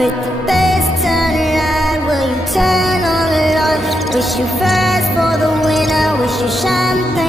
With the bass turning loud, will you turn on the light? Wish you fast for the winner, wish you shine